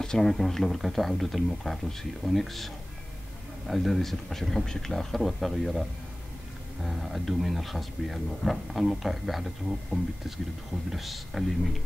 السلام عليكم ورحمة الله وبركاته. عودة الموقع الروسي أونكس الذي سبق شرحه بشكل آخر وتغير آه ال domain الخاص بالموقع. الموقع بعدته قم بالتسجيل الدخول بنفس الإيميل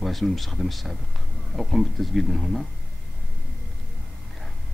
واسم المستخدم السابق. أو قم بالتسجيل من هنا.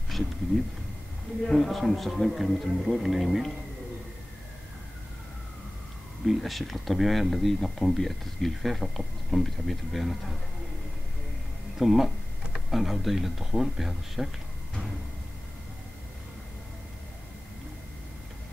بشكل جديد. هنا اسم المستخدم كلمة المرور الإيميل. بالشكل الطبيعي الذي نقوم بالتسجيل فيه فقط نقوم بتعبئة البيانات هذه. ثم العودة إلى الدخول بهذا الشكل.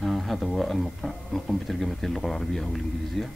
آه هذا هو الموقع نقوم بترجمة اللغة العربية أو الإنجليزية.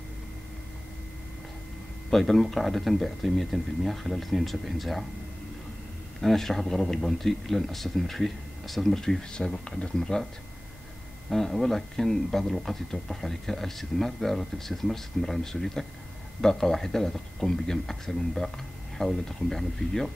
طيب الموقع عادة بيعطي مية في المية خلال اثنين وسبعين ساعة. أنا أشرحه بغرض البونتي لن أستثمر فيه. استثمرت فيه في السابق عدة مرات. آه ولكن بعض الأوقات يتوقف عليك الاستثمار. إذا أردت الاستثمار استثمر على مسؤوليتك. باقة واحدة لا تقوم بجمع أكثر من باقة. حاول أن تقوم بعمل فيديو.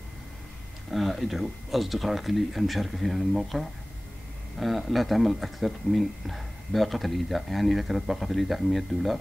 ادعو أصدقائك للمشاركة في هذا الموقع. آه لا تعمل أكثر من باقة الإيداع. يعني إذا كانت باقة الإيداع مية دولار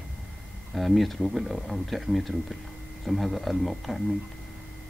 آه مية روبل أو أودع مية روبل. ثم هذا الموقع من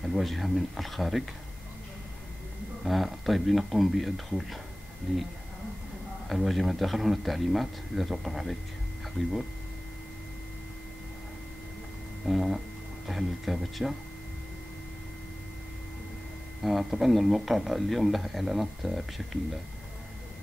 الواجهة من الخارج. آه طيب لنقوم بالدخول للواجهة من الداخل. هنا التعليمات إذا توقف عليك الريبوت آه تحل الكابتشا. آه طبعا الموقع اليوم له إعلانات بشكل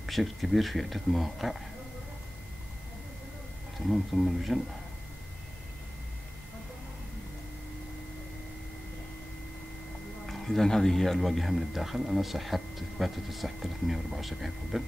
بشكل كبير في عدة مواقع. تمام الوجن إذا هذه هي الواجهة من الداخل. أنا سحبت إثباتة السحب 374 روبل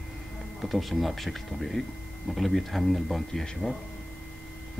بتوصلنا بشكل طبيعي. أغلبيتها من ال bounty يا شباب.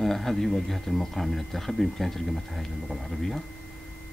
آه هذه واجهة الموقع من الداخل. بإمكاني ترجمتها إلى اللغة العربية.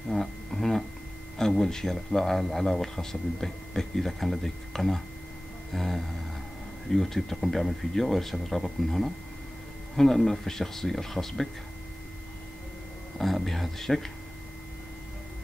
آه هنا أول شيء العلاوة الخاصة بالبك إذا كان لديك قناة آه يوتيوب تقوم بعمل فيديو وإرسال الرابط من هنا. هنا الملف الشخصي الخاص بك آه بهذا الشكل.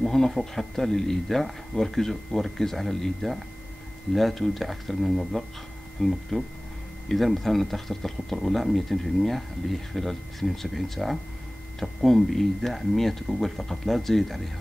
وهنا فوق حتى للإيداع وركز وركز على الإيداع. لا تودع أكثر من المبلغ المكتوب. إذا مثلا أنت اخترت الخطة الأولى ميتين في المية اللي هي خلال اثنين وسبعين ساعة تقوم بإيداع مية روبل فقط لا تزيد عليها.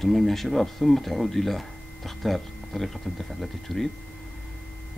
تمام يا شباب؟ ثم تعود إلى تختار طريقة الدفع التي تريد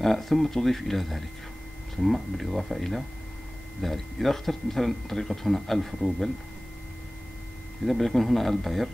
آه ثم تضيف إلى ذلك ثم بالإضافة إلى ذلك. إذا اخترت مثلا طريقة هنا ألف روبل إذا بيكون هنا ال Payeer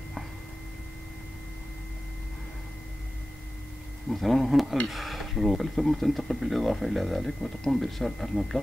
مثلا هنا ألف روبل ثم تنتقل بالإضافة إلى ذلك وتقوم بإرسال المبلغ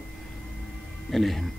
إليهم.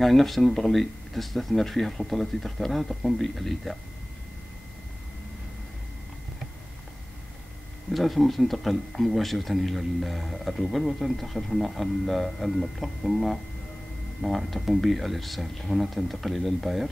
يعني نفس المبلغ اللي تستثمر فيها الخطة التي تختارها تقوم بالإيداع. إذا ثم تنتقل مباشرة إلى الروبل وتنتقل هنا المبلغ ثم تقوم بالإرسال. هنا تنتقل إلى الباير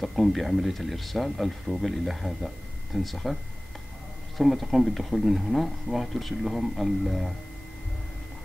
تقوم بعملية الإرسال. ألف روبل إلى هذا تنسخه ثم تقوم بالدخول من هنا وترسل لهم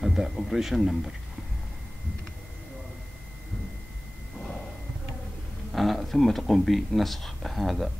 هذا operation number. آه ثم تقوم بنسخ هذا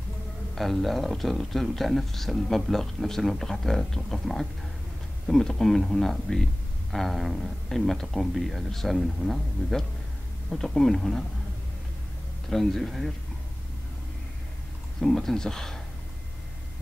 نفس المبلغ نفس المبلغ حتى توقف معك. ثم تقوم من هنا ب آه إما تقوم بالإرسال من هنا وذر أو تقوم من هنا transfer. ثم تنسخ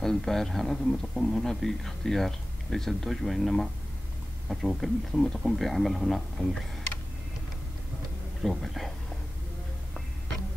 ال Payeer هنا ثم تقوم هنا باختيار ليس ال Doge وإنما الروبل. ثم تقوم بعمل هنا الروبل.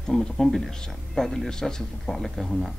ثم تقوم بالإرسال. بعد الإرسال ستطلع لك هنا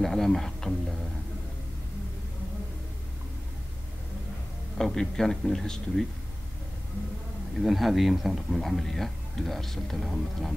العلامة حق أو بإمكانك من ال history. إذا هذه مثلا رقم العملية. إذا أرسلت لهم مثلا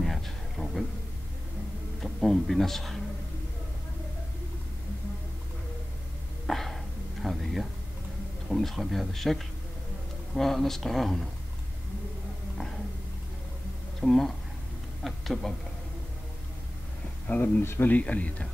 100 روبل تقوم بنسخ هذه هي تقوم نسخها بهذا الشكل ولصقها هنا. ثم ال top up هذا بالنسبة لي الإيداع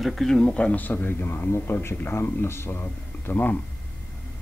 ركزوا الموقع نصاب يا جماعة. الموقع بشكل عام نصاب تمام.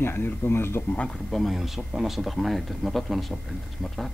يعني ربما يصدق معك ربما ينصب. أنا صدق معي عدة مرات ونصب عدة مرات.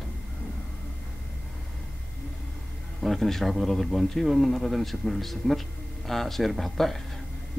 ولكن أشرح بغرض البونتي ومن أراد أن يستثمر يستثمر آه سيربح الضعف.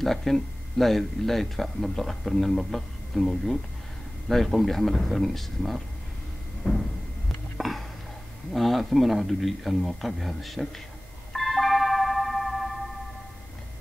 لكن لا لا يدفع مبلغ أكبر من المبلغ الموجود لا يقوم بعمل أكثر من استثمار. آه ثم نعود للموقع بهذا الشكل.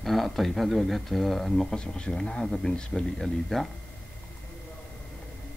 آه طيب هذه واجهة الموقع سأخشر عنها هذا. بالنسبة للإيداع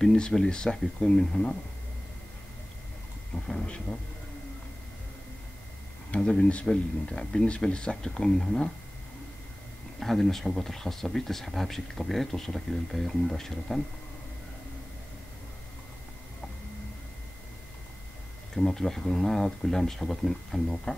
بالنسبة للسحب يكون من هنا. هذا بالنسبة للإيداع. بالنسبة للسحب تكون من هنا. هذه المسحوبات الخاصة بي تسحبها بشكل طبيعي توصلك إلى الباير مباشرة. كما تلاحظون هنا هذه كلها مسحوبات من الموقع.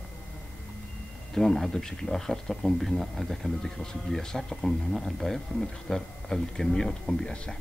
تمام عادة بشكل آخر تقوم بهنا إذا كان لديك رصيد للسحب تقوم من هنا الباير ثم تختار الكمية وتقوم بالسحب.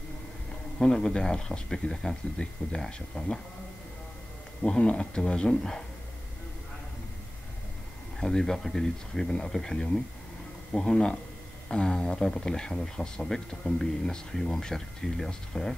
هنا الودائع الخاص بك إذا كانت لديك ودائع شغالة. وهنا التوازن. هذه باقة جديدة تقريبا الربح اليومي. وهنا رابط الإحالة الخاصة بك تقوم بنسخه ومشاركته لأصدقائك.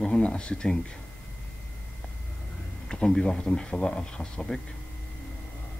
وهنا السيتنج تقوم بإضافة المحفظة الخاصة بك.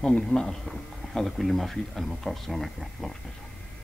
ومن هنا الخروج. هذا كل ما في الموقع والسلام عليكم ورحمة الله وبركاته.